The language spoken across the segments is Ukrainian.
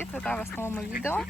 привіт! Вітаю вас в новому відео.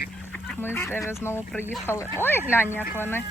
Ми з Деві знову приїхали. Ой, глянь, як вони.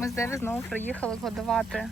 Ми з Деві знову приїхали годувати е,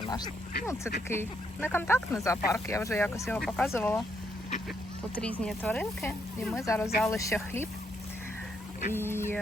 в наш. Ну, це такий неконтактний зоопарк, я вже якось його показувала. Тут різні тваринки, і ми зараз взяли ще хліб і,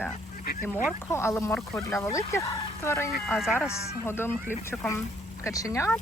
і моркву, але моркву для великих тварин. А зараз годуємо хлібчиком каченят.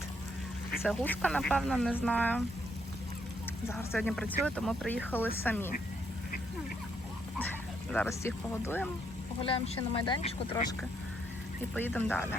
Це гуска, напевно, не знаю. Зараз сьогодні працює, тому приїхали самі. Зараз всіх погодуємо, погуляємо ще на майданчику трошки і поїдемо далі.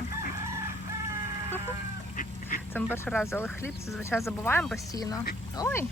Це ми перший раз взяли хліб, зазвичай забуваємо постійно. Ой,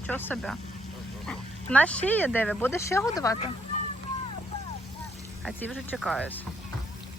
нічого собі. У нас ще є Деві, буде ще годувати. А ці вже чекають.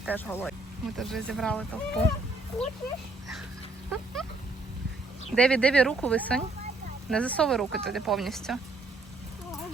Теж голодні. Ми тут вже зібрали толпу. Деві, Деві, руку висунь. Не засовуй руки туди повністю.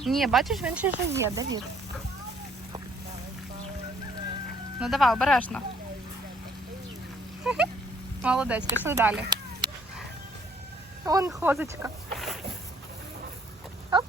Ні, бачиш, він ще ж є, Давід. Ну давай, обережно. Молодець, пішли далі. Вон хозочка. Оп.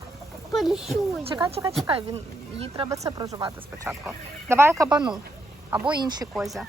Большой. Чекай, чекай, чекай. Він... Їй треба це проживати спочатку. Давай кабану. Або інші козі.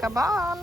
Кабан.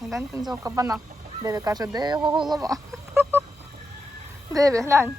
Глянь, він взяв кабана. Деві каже, де його голова? Деві, глянь.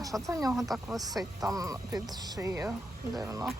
А що це в нього так висить там під шиєю? Дивно.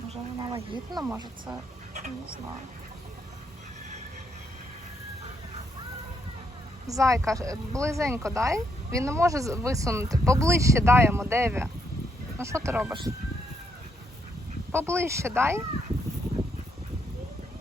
Може вона вагітна, може це не знаю. Зайка, близенько дай. Він не може висунути. Поближче дай йому, Деві. Ну що ти робиш? Поближче дай.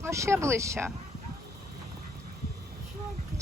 Ну ще ближче.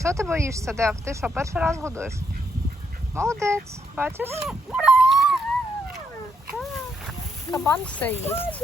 Чого ти боїшся, Дев? Ти що, перший раз годуєш? Молодець, бачиш? Кабан все їсть.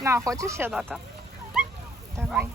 На, хочеш ще дати? Давай.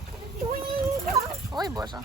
Ой, Боже.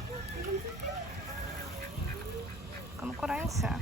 Конкуренція.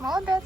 Молодець.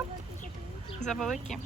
Оп. Завеликі.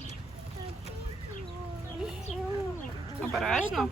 Обережно.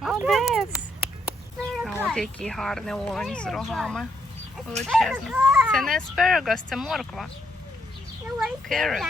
Молодець. От який гарний олень з рогами. Величезний. Це не аспарагус, це морква. Carrot.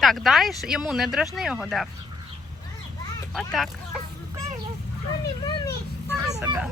Так, дай йому, не дражни його, Дев. Отак. Себе.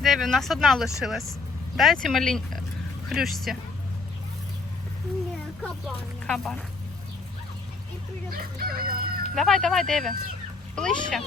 Деві, у нас одна лишилась. Дай ці малі хрюшці. Не, кабан. Кабан. Давай, давай, Деві. Ближче.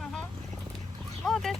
Ага. Молодець.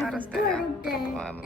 Зараз пробуємо в.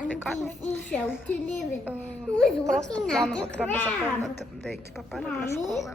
Е, Просто планово треба заповнити деякі папери для школи.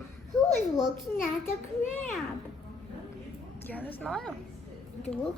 Я не знаю.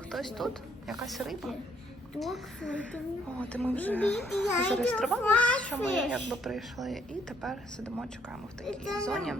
Хтось тут? Якась риба. От, і ми вже зареєструвалися, що ми якби прийшли, і тепер сидимо, чекаємо в такій зоні.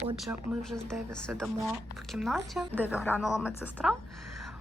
Отже, ми вже з Деві сидимо в кімнаті. Деві глянула медсестра,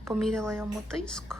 поміряла йому тиск.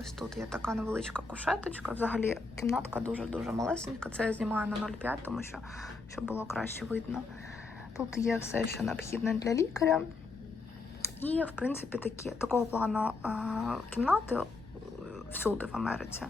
Ось тут є така невеличка кушеточка. Взагалі кімнатка дуже-дуже малесенька. Це я знімаю на 0,5, тому що щоб було краще видно. Тут є все, що необхідне для лікаря. І, в принципі, такі, такого плану е, кімнати всюди в Америці.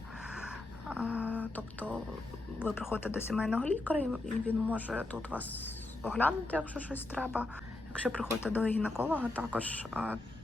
Тобто ви приходите до сімейного лікаря, і він може тут вас оглянути, якщо щось треба. Якщо приходите до гінеколога, також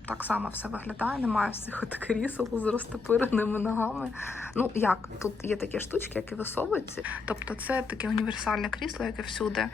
так само все виглядає. Немає всіх от крісел з розтопиреними ногами. Ну як, тут є такі штучки, які висовуються. Тобто це таке універсальне крісло, яке всюди.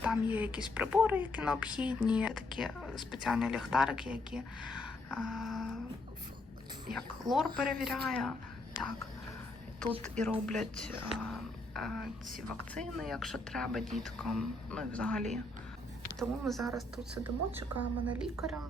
Там є якісь прибори, які необхідні, такі спеціальні ліхтарики, які як лор перевіряє. Так. Тут і роблять е, е, ці вакцини, якщо треба, діткам. Ну і взагалі. Тому ми зараз тут сидимо, чекаємо на лікаря.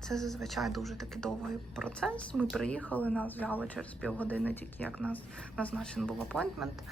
Це зазвичай дуже такий довгий процес. Ми приїхали, нас взяли через півгодини, тільки як нас назначений був апойнтмент.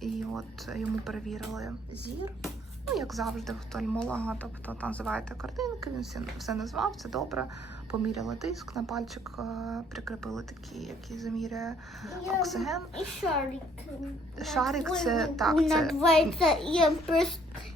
І от йому перевірили зір, Ну, як завжди, в офтальмолога, тобто називаєте картинки, він все, назвав, це добре. Поміряли тиск, на пальчик е, прикріпили такий, який заміряє оксиген. І шарик. Шарик це так, Він це надувається і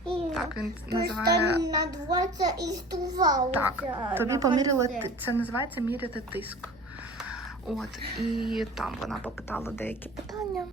і так він називає. надувається і здувається. Так, тобі поміряли це називається міряти тиск. От, і там вона попитала деякі питання.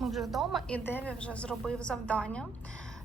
Ми вже вдома, і Деві вже зробив завдання.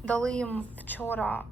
Дали їм вчора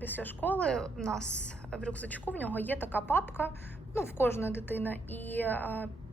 після школи. У нас в рюкзачку в нього є така папка, ну в кожної дитини. І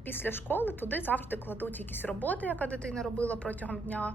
після школи туди завжди кладуть якісь роботи, яка дитина робила протягом дня,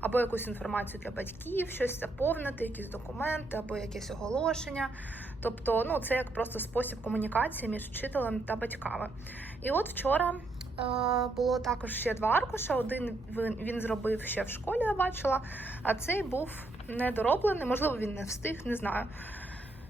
або якусь інформацію для батьків, щось заповнити, якісь документи, або якесь оголошення. Тобто, ну це як просто спосіб комунікації між вчителем та батьками. І от вчора Е, було також ще два аркуша. Один він, зробив ще в школі, я бачила, а цей був недороблений, можливо, він не встиг, не знаю.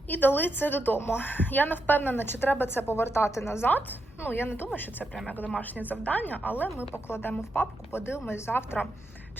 І дали це додому. Я не впевнена, чи треба це повертати назад. Ну, я не думаю, що це прямо як домашнє завдання, але ми покладемо в папку, подивимось завтра,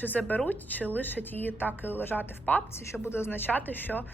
чи заберуть, чи лишать її так і лежати в папці, що буде означати, що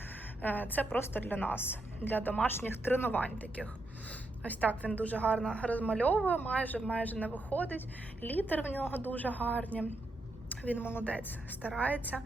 це просто для нас, для домашніх тренувань таких. Ось так він дуже гарно розмальовує, майже майже не виходить. Літер в нього дуже гарні. Він молодець, старається.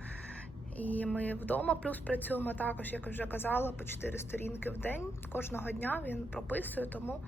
І ми вдома плюс працюємо також, як вже казала, по 4 сторінки в день. Кожного дня він прописує, тому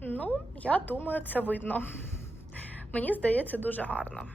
ну, я думаю, це видно. Мені здається, дуже гарно.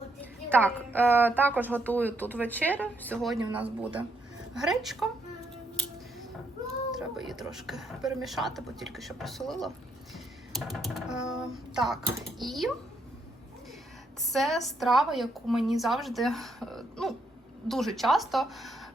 Так, е, також готую тут вечерю. Сьогодні в нас буде гречка. Треба її трошки перемішати, бо тільки що посолила. Е, так, і це страва, яку мені завжди, е, ну, дуже часто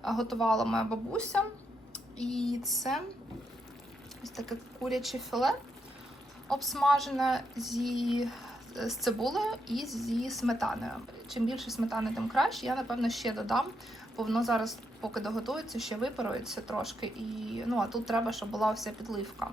готувала моя бабуся. І це ось таке куряче філе обсмажене зі, з цибулею і зі сметаною. Чим більше сметани, тим краще. Я, напевно, ще додам, бо воно зараз, поки доготується, ще випарується трошки. І, ну, а тут треба, щоб була вся підливка.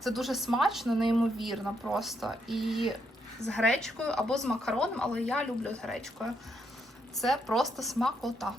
Це дуже смачно, неймовірно просто. І з гречкою або з макароном, але я люблю з гречкою. Це просто смакота.